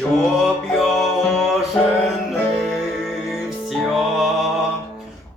щоб я оженився,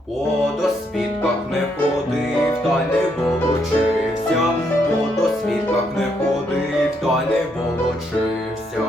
по досвідках не ходив, та не волочився, по досвідках не ходив, та не волочився,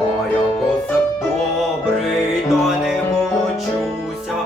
а я козак добрий, та не волочуся,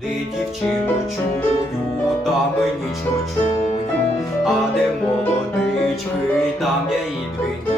де дівчину чую, там і ніч ночую, а де молодички, там я і дві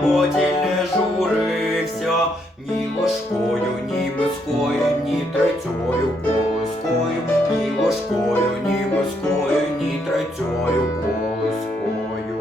женився, не журився, ні ложкою, ні мискою, ні третьою колискою, ні ложкою, ні мискою, ні третьою колискою.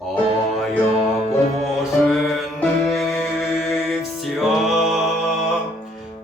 А я оженився,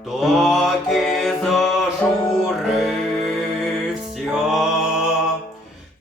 так і зажурився.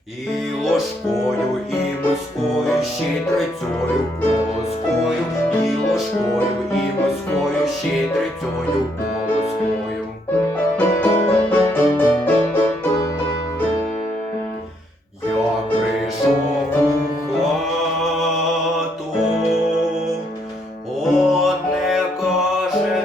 І ложкою, і мискою, ще третьою третьою колоскою. Я прийшов у хату, одне каже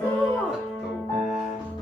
тату,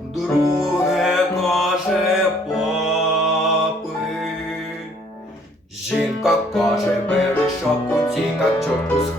друге каже папи. Жінка каже, бери шапку, тікай чорту з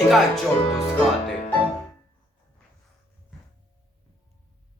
시간 좀 도스가데